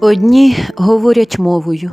Одні говорять мовою,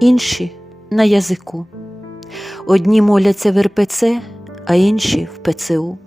інші на язику. Одні моляться в РПЦ, а інші в ПЦУ.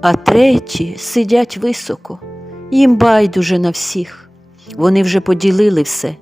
А треті сидять високо, їм байдуже на всіх. Вони вже поділили все,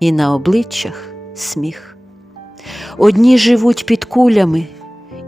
і на обличчях сміх. Одні живуть під кулями,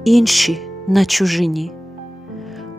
інші на чужині.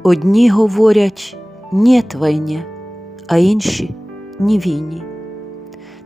Одні говорять «нєт війні», а інші ні війні.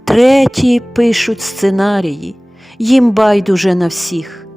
Треті пишуть сценарії, їм байдуже на всіх.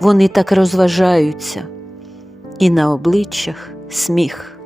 Вони так розважаються, і на обличчях сміх.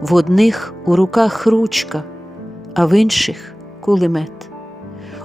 В одних у руках ручка, а в інших кулемет.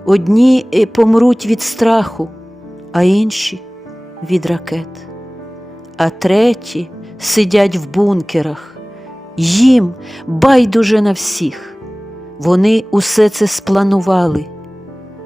Одні е, помруть від страху, а інші від ракет. А треті сидять в бункерах. Їм байдуже на всіх. Вони усе це спланували,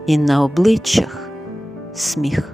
і на обличчях сміх.